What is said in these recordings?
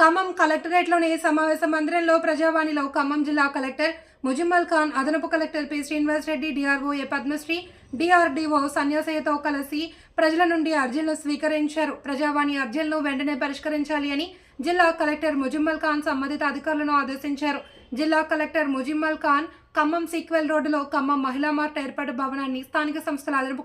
ఖమ్మం కలెక్టరేట్లోని సమావేశ మందిరంలో ప్రజావాణిలో ఖమ్మం జిల్లా కలెక్టర్ ముజిమ్మల్ ఖాన్ అదనపు collector P. Srinivas Reddy DRO A. Padmashri DRDO సన్యాసయ్యతో కలిసి ప్రజల నుండి అర్జీలను స్వీకరించారు. ప్రజావాణి అర్జీలను వెంటనే పరిష్కరించాలి అని జిల్లా కలెక్టర్ ముజిమ్మల్ ఖాన్ సంబంధిత అధికారులను ఆదేశించారు. జిల్లా కలెక్టర్ ముజిమ్మల్ ఖాన్ ఖమ్మం సీక్వెల్ రోడ్డులో ఖమ్మం మహిళా మార్ట్ ఏర్పాటు భవనాన్ని స్థానిక సంస్థల అదనపు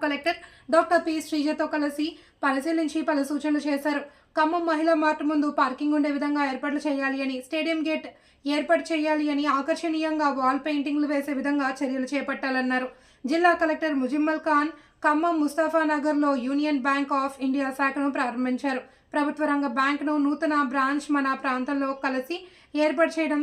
కలెక్టర్ డాక్టర్ పి. శ్రీజతో కలిసి పరిశీలించి పలు సూచనలు చేశారు. ఖమ్మం మహిళా మార్ట్ ముందు పార్కింగ్ ఉండే విధంగా ఏర్పాట్లు చేయాలి అని స్టేడియం గేట్ ఏర్పాటు చేయాలి అని ఆకర్షణీయంగా వాల్ పెయింటింగ్లు వేసే విధంగా చర్యలు చేపట్టాలన్నారు. జిల్లా కలెక్టర్ ముజిమ్మల్ ఖాన్ ఖమ్మం ముస్తాఫా నగర్లో యూనియన్ బ్యాంక్ ఆఫ్ ఇండియా శాఖను ప్రారంభించారు. ప్రభుత్వ రంగ బ్యాంకును నూతన బ్రాంచ్ మన ప్రాంతంలో కలిసి ఏర్పాటు చేయడం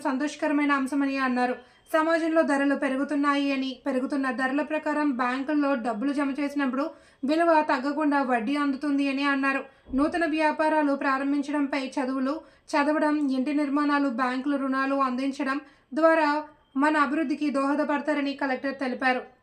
సంతోషకరమైన అంశమని అన్నారు. సమాజంలో ధరలు పెరుగుతున్నాయి అని పెరుగుతున్న ధరల ప్రకారం బ్యాంకుల్లో డబ్బులు జమ చేసినప్పుడు విలువ తగ్గకుండా వడ్డీ అందుతుంది అని అన్నారు. నూతన వ్యాపారాలు ప్రారంభించడంపై చదువులు చదవడం ఇంటి నిర్మాణాలు బ్యాంకులు రుణాలు అందించడం ద్వారా మన అభివృద్ధికి దోహదపడతారని కలెక్టర్ తెలిపారు.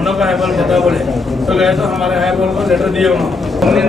उन का हाईबॉल बता बोले तो गए तो हमारे हाईबॉल को लेटर दिए उन्होंने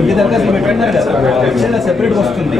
మీ దగ్గర మీరు పెట్టినారు కదా సెక్షన్ సెపరేట్ వస్తుంది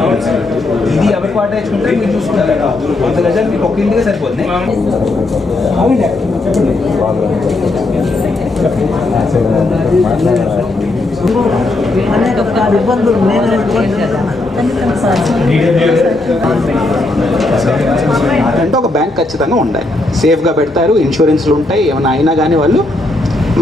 ఇది ఎవరి పాట వేసుకుంటే మీరు చూసుకుంటారు అంత గజాలు మీకు ఒక ఇంటిగా సరిపోతుంది అనేక ఇబ్బందులు నేను అంటే ఒక బ్యాంక్ ఖచ్చితంగా ఉండాలి. సేఫ్గా పెడతారు ఇన్సూరెన్స్లు ఉంటాయి ఏమైనా అయినా కానీ వాళ్ళు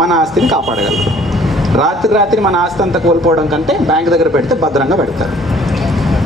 మన ఆస్తిని కాపాడగలరు. రాత్రి రాత్రి మన ఆస్తి అంతా కోల్పోవడం కంటే బ్యాంక్ దగ్గర పెడితే భద్రంగా పెడతారు.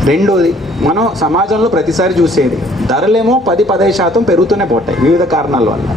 రెండోది మనం సమాజంలో ప్రతిసారి చూసేది ధరలేమో పది పదహైదు శాతం పెరుగుతూనే పోతాయి వివిధ కారణాల వల్ల.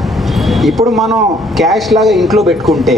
ఇప్పుడు మనం క్యాష్ లాగా ఇంట్లో పెట్టుకుంటే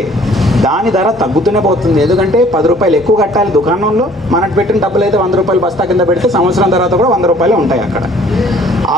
దాని ధర తగ్గుతూనే పోతుంది. ఎందుకంటే పది రూపాయలు ఎక్కువ కట్టాలి దుకాణంలో. మనకు పెట్టిన డబ్బులు అయితే వంద రూపాయలు బస్తా కింద పెడితే సంవత్సరం తర్వాత కూడా వంద రూపాయలు ఉంటాయి అక్కడ.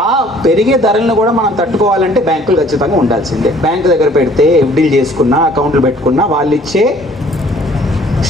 ఆ పెరిగే ధరలను కూడా మనం తట్టుకోవాలంటే బ్యాంకులు ఖచ్చితంగా ఉండాల్సిందే. బ్యాంకు దగ్గర పెడితే ఎఫ్డీలు చేసుకున్నా అకౌంట్లు పెట్టుకున్నా వాళ్ళు ఇచ్చే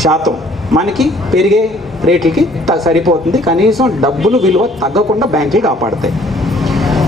శాతం మనకి పెరిగే రేట్లకి సరిపోతుంది. కనీసం డబ్బులు విలువ తగ్గకుండా బ్యాంకులు కాపాడతాయి.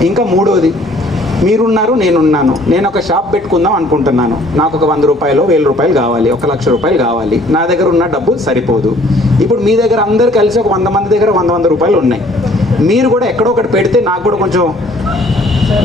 ఇంకా మూడోది మీరున్నారు నేనున్నాను. నేను ఒక షాప్ పెట్టుకుందాం అనుకుంటున్నాను. నాకు ఒక వంద రూపాయలు వేల రూపాయలు కావాలి ఒక లక్ష రూపాయలు కావాలి. నా దగ్గర ఉన్న డబ్బు సరిపోదు. ఇప్పుడు మీ దగ్గర అందరు కలిసి ఒక వంద మంది దగ్గర వంద వంద రూపాయలు ఉన్నాయి. మీరు కూడా ఎక్కడో ఒకటి పెడితే నాకు కూడా కొంచెం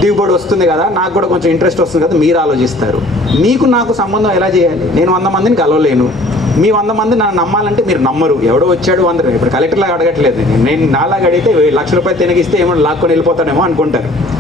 దిగుబడి వస్తుంది కదా నాకు కూడా కొంచెం ఇంట్రెస్ట్ వస్తుంది కదా మీరు ఆలోచిస్తారు. మీకు నాకు సంబంధం ఎలా చేయాలి? నేను వంద మందిని కలవలేను. మీ వంద మంది నన్ను నమ్మాలంటే మీరు నమ్మరు. ఎవడో వచ్చాడు వంద ఇప్పుడు కలెక్టర్ లాగా అడగట్లేదు. నేను. నాలాగా అడిగితే లక్ష రూపాయలు తినగిస్తే ఏమో లాక్కొని వెళ్ళిపోతాడేమో అనుకుంటారు.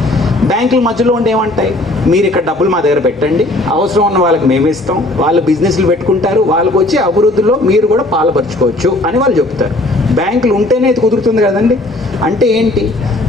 బ్యాంకుల మధ్యలో ఉండి ఏమంటాయి? మీరు ఇక్కడ డబ్బులు మా దగ్గర పెట్టండి. అవసరం ఉన్న వాళ్ళకి మేము ఇస్తాం. వాళ్ళు బిజినెస్లు పెట్టుకుంటారు. వాళ్ళకి వచ్చి అభివృద్ధిలో మీరు కూడా పాల్పరచుకోవచ్చు అని వాళ్ళు చెప్తారు. బ్యాంకులు ఉంటేనే ఇది కుదురుతుంది కదండి. అంటే ఏంటి?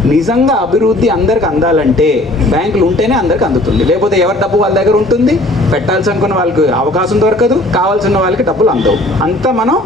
నిజంగా అభివృద్ధి అందరికి అందాలంటే బ్యాంకులు ఉంటేనే అందరికి అందుతుంది. లేకపోతే ఎవరి డబ్బు వాళ్ళ దగ్గర ఉంటుంది? పెట్టాల్సి అనుకున్న వాళ్ళకి అవకాశం దొరకదు. కావాల్సిన వాళ్ళకి డబ్బులు అందవు. అంతా మనం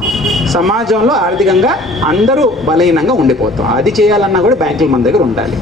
సమాజంలో ఆర్థికంగా అందరూ బలహీనంగా ఉండిపోతాం. అది చేయాలన్నా కూడా బ్యాంకులు మన దగ్గర ఉండాలి.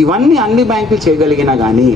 ఇవన్నీ అన్ని బ్యాంకులు చేయగలిగినా కానీ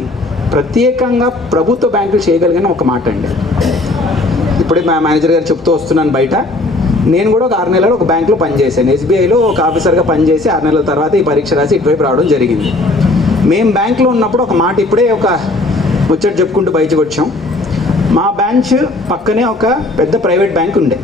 ప్రత్యేకంగా ప్రభుత్వ బ్యాంకులు చేయగలిగిన ఒక మాట అండి. ఇప్పుడే మా మేనేజర్ గారు చెప్తూ వస్తున్నాను బయట. నేను కూడా ఒక ఆరు నెలలు ఒక బ్యాంకులో పనిచేశాను. ఎస్బీఐలో ఒక ఆఫీసర్గా పనిచేసి ఆరు నెలల తర్వాత ఈ పరీక్ష రాసి ఇటువైపు రావడం జరిగింది. మేము బ్యాంకులో ఉన్నప్పుడు ఒక మాట ఇప్పుడే ఒక ముచ్చట చెప్పుకుంటూ బయటకు వచ్చాం. మా బ్రాంచ్ పక్కనే ఒక పెద్ద ప్రైవేట్ బ్యాంక్ ఉండే.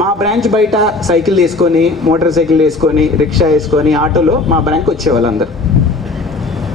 మా బ్రాంచ్ బయట సైకిల్ తీసుకొని మోటార్ సైకిల్ వేసుకొని రిక్షా వేసుకొని ఆటోలో మా బ్యాంక్ వచ్చేవాళ్ళు అందరు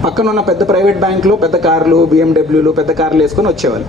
పక్కన ఉన్న పెద్ద ప్రైవేట్ బ్యాంకులో పెద్ద కార్లు బిఎండబ్ల్యూలు పెద్ద కార్లు వేసుకొని వచ్చేవాళ్ళు.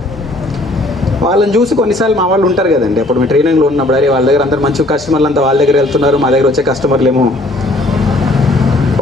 వాళ్ళని చూసి కొన్నిసార్లు మా వాళ్ళు ఉంటారు కదండి. అప్పుడు మీ ట్రైనింగ్లో ఉన్నప్పుడు అరే వాళ్ళ దగ్గర అందరు మంచి కస్టమర్లు అంతా వాళ్ళ దగ్గర వెళ్తున్నారు మా దగ్గర వచ్చే కస్టమర్లు ఏమో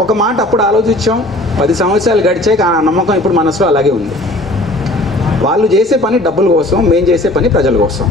ఒక మాట అప్పుడు ఆలోచించాం. పది సంవత్సరాలు గడిచాక ఆ నమ్మకం ఇప్పుడు మనసులో అలాగే ఉంది. వాళ్ళు చేసే పని డబ్బుల కోసం మేము చేసే పని ప్రజల కోసం.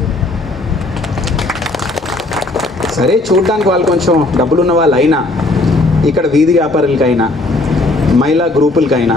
సరే చూడడానికి వాళ్ళు కొంచెం డబ్బులున్న వాళ్ళు అయినా ఇక్కడ వీధి వ్యాపారులకైనా మహిళా గ్రూపులకైనా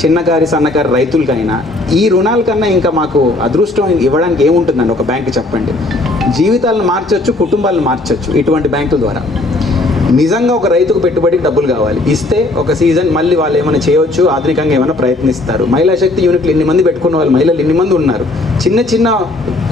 చిన్నకారి సన్నకారి రైతులకైనా ఈ రుణాల కన్నా ఇంకా మాకు అదృష్టం ఇవ్వడానికి ఏముంటుందండి? ఒక బ్యాంకు చెప్పండి. జీవితాలను మార్చొచ్చు కుటుంబాలను మార్చొచ్చు ఇటువంటి బ్యాంకుల ద్వారా. నిజంగా ఒక రైతుకు పెట్టుబడికి డబ్బులు కావాలి. ఇస్తే ఒక సీజన్ మళ్ళీ వాళ్ళు ఏమైనా చేయవచ్చు ఆధునికంగా ఏమైనా ప్రయత్నిస్తారు. మహిళా శక్తి యూనిట్లు ఎన్ని మంది పెట్టుకున్న వాళ్ళు మహిళలు ఎన్ని మంది ఉన్నారు. చిన్న చిన్న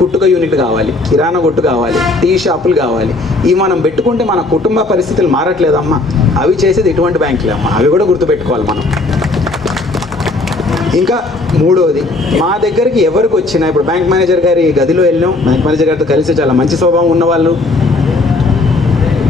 కుట్టుక యూనిట్ కావాలి కిరాణా కొట్టు కావాలి టీ షాపులు కావాలి. ఇవి మనం పెట్టుకుంటే మన కుటుంబ పరిస్థితులు మారట్లేదమ్మా. అవి చేసేది ఇటువంటి బ్యాంకులే అమ్మా. అవి కూడా గుర్తుపెట్టుకోవాలి మనం. ఇంకా మూడోది మా దగ్గరికి ఎవరికి వచ్చినా ఇప్పుడు బ్యాంక్ మేనేజర్ గారి గదిలో వెళ్ళాం బ్యాంక్ మేనేజర్ గారితో కలిసి చాలా మంచి స్వభావం ఉన్నవాళ్ళు.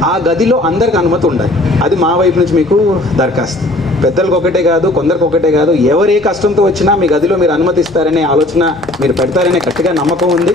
ఆ గదిలో అందరికి అనుమతి ఉండాలి. అది మా వైపు నుంచి మీకు దరఖాస్తు. పెద్దలకు ఒకటే కాదు కొందరికి ఒకటే కాదు ఎవరు ఏ కష్టంతో వచ్చినా మీ గదిలో మీరు అనుమతిస్తారనే ఆలోచన మీరు పెడతారనే గట్టిగా నమ్మకం ఉంది.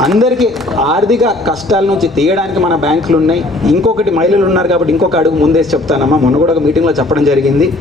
అందరికీ ఆర్థిక కష్టాల నుంచి తీయడానికి మన బ్యాంకులు ఉన్నాయి. ఇంకొకటి మహిళలు ఉన్నారు కాబట్టి ఇంకొక అడుగు ముందేసి చెప్తానమ్మా. మొన్న కూడా ఒక మీటింగ్లో చెప్పడం జరిగింది.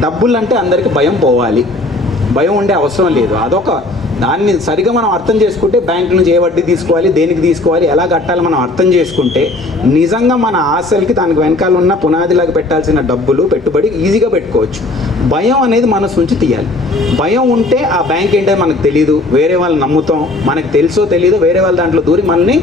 డబ్బులు అంటే అందరికీ భయం పోవాలి. భయం ఉండే అవసరం లేదు. అదొక దాన్ని సరిగా మనం అర్థం చేసుకుంటే బ్యాంక్ నుంచి ఏ వడ్డీ తీసుకోవాలి దేనికి తీసుకోవాలి ఎలా కట్టాలి మనం అర్థం చేసుకుంటే నిజంగా మన ఆశలకి దానికి వెనకాల ఉన్న పునాదిలాగా పెట్టాల్సిన డబ్బులు పెట్టుబడి ఈజీగా పెట్టుకోవచ్చు. భయం అనేది మనసు నుంచి తీయాలి. భయం ఉంటే ఆ బ్యాంక్ ఏంటో మనకు తెలియదు వేరే వాళ్ళు నమ్ముతాం మనకు తెలుసో తెలియదో వేరే వాళ్ళ దాంట్లో దూరి మనల్ని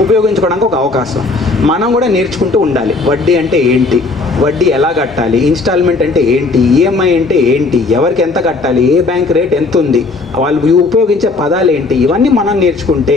ఉపయోగించుకోవడానికి ఒక అవకాశం. మనం కూడా నేర్చుకుంటూ ఉండాలి. వడ్డీ అంటే ఏంటి? వడ్డీ ఎలా కట్టాలి? ఇన్స్టాల్మెంట్ అంటే ఏంటి? ఈఎంఐ అంటే ఏంటి? ఎవరికి ఎంత కట్టాలి? ఏ బ్యాంక్ రేట్ ఎంత ఉంది? వాళ్ళు ఉపయోగించే పదాలు ఏంటి? ఇవన్నీ మనం నేర్చుకుంటే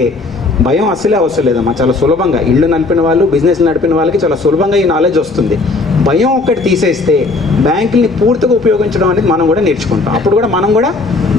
భయం అసలే అవసరం లేదమ్మా. చాలా సులభంగా. ఇల్లు నడిపిన వాళ్ళు బిజినెస్ నడిపిన వాళ్ళకి చాలా సులభంగా ఈ నాలెడ్జ్ వస్తుంది. భయం ఒక్కటి తీసేస్తే బ్యాంకుల్ని పూర్తిగా ఉపయోగించడం అనేది మనం కూడా నేర్చుకుంటాం. అప్పుడు కూడా మనం కూడా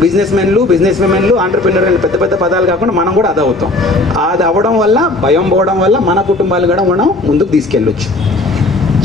బిజినెస్ మెన్లు బిజినెస్ విమెన్లు ఆంటర్ప్రినర్ అనే పెద్ద పెద్ద పదాలు కాకుండా మనం కూడా అది అవుతాం అది అవ్వడం వల్ల భయం పోవడం వల్ల మన కుటుంబాలు కూడా మనం ముందుకు తీసుకెళ్ళొచ్చు.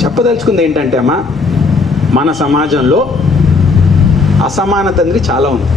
చెప్పదలుచుకుంది ఏంటంటే అమ్మా మన సమాజంలో అసమానత అనేది చాలా ఉంది.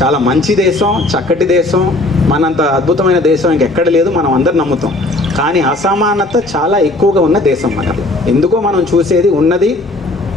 చాలా మంచి దేశం చక్కటి దేశం మనంత అద్భుతమైన దేశం ఇంకెక్కడ లేదు మనం అందరు నమ్ముతాం. కానీ అసమానత చాలా ఎక్కువగా ఉన్న దేశం మనది ఎందుకో మనం చూసేది ఉన్నది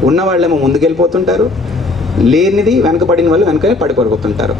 ఉన్నవాళ్ళేమో ముందుకెళ్ళిపోతుంటారు లేనిది వెనకబడిన వాళ్ళు వెనక పడిపోతుంటారు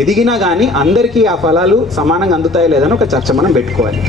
ఎదిగినా కానీ అందరికీ ఆ ఫలాలు సమానంగా అందుతాయో లేదని ఒక చర్చ మనం పెట్టుకోవాలి.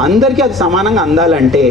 అందరికీ అది సమానంగా అందాలంటే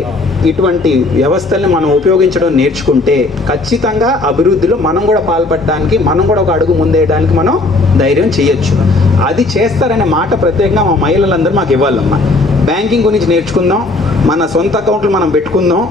ఇటువంటి వ్యవస్థల్ని మనం ఉపయోగించడం నేర్చుకుంటే ఖచ్చితంగా అభివృద్ధిలో మనం కూడా పాల్పడడానికి మనం కూడా ఒక అడుగు ముందేయడానికి మనం ధైర్యం చేయొచ్చు. అది చేస్తారనే మాట ప్రత్యేకంగా మా మహిళలందరూ మాకు ఇవ్వాలమ్మా. బ్యాంకింగ్ గురించి నేర్చుకుందాం మన సొంత అకౌంట్లు మనం పెట్టుకుందాం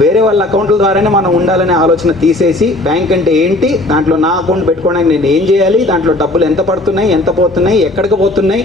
వేరే వాళ్ళ అకౌంట్ల ద్వారానే మనం ఉండాలనే ఆలోచన తీసేసి బ్యాంక్ అంటే ఏంటి దాంట్లో నా అకౌంట్ పెట్టుకోవడానికి నేను ఏం చేయాలి దాంట్లో డబ్బులు ఎంత పడుతున్నాయి ఎంత పోతున్నాయి ఎక్కడికి పోతున్నాయి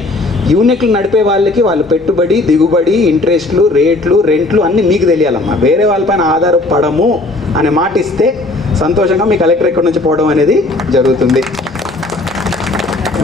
యూనిట్లు నడిపే వాళ్ళకి వాళ్ళు పెట్టుబడి దిగుబడి ఇంట్రెస్ట్లు రేట్లు రెంట్లు అన్నీ మీకు తెలియాలమ్మా. వేరే వాళ్ళపైన ఆధారపడము అనే మాట ఇస్తే సంతోషంగా మీ కలెక్టర్ ఇక్కడ నుంచి పోవడం అనేది జరుగుతుంది.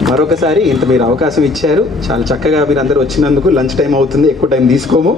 మరొకసారి ఇంత మీరు అవకాశం ఇచ్చారు. చాలా చక్కగా మీరు అందరూ వచ్చినందుకు లంచ్ టైం అవుతుంది ఎక్కువ టైం తీసుకోము.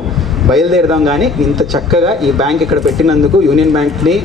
బయలుదేరదాం కానీ ఇంత చక్కగా ఈ బ్యాంక్ ఇక్కడ పెట్టినందుకు యూనియన్ బ్యాంక్ని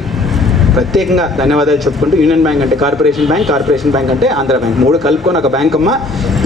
ప్రత్యేకంగా ధన్యవాదాలు చెప్పుకుంటూ యూనియన్ బ్యాంక్ అంటే కార్పొరేషన్ బ్యాంక్ కార్పొరేషన్ బ్యాంక్ అంటే ఆంధ్ర బ్యాంక్. మూడు కలుపుకొని ఒక బ్యాంక్ అమ్మ.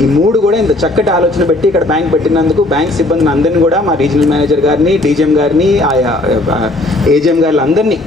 ఈ మూడు కూడా ఇంత చక్కటి ఆలోచన పెట్టి ఇక్కడ బ్యాంక్ పెట్టినందుకు బ్యాంక్ సిబ్బందిని అందరినీ కూడా మా రీజనల్ మేనేజర్ గారిని డీజీఎం గారిని ఆయా ఏజీఎం గారిని అందరినీ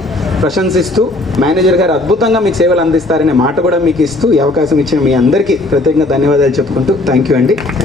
ప్రశంసిస్తూ మేనేజర్ గారు అద్భుతంగా మీకు సేవలు అందిస్తారనే మాట కూడా మీకు ఇస్తూ ఈ అవకాశం ఇచ్చిన మీ అందరికీ ప్రత్యేకంగా ధన్యవాదాలు చెప్పుకుంటూ థ్యాంక్ యూ అండి. Thank you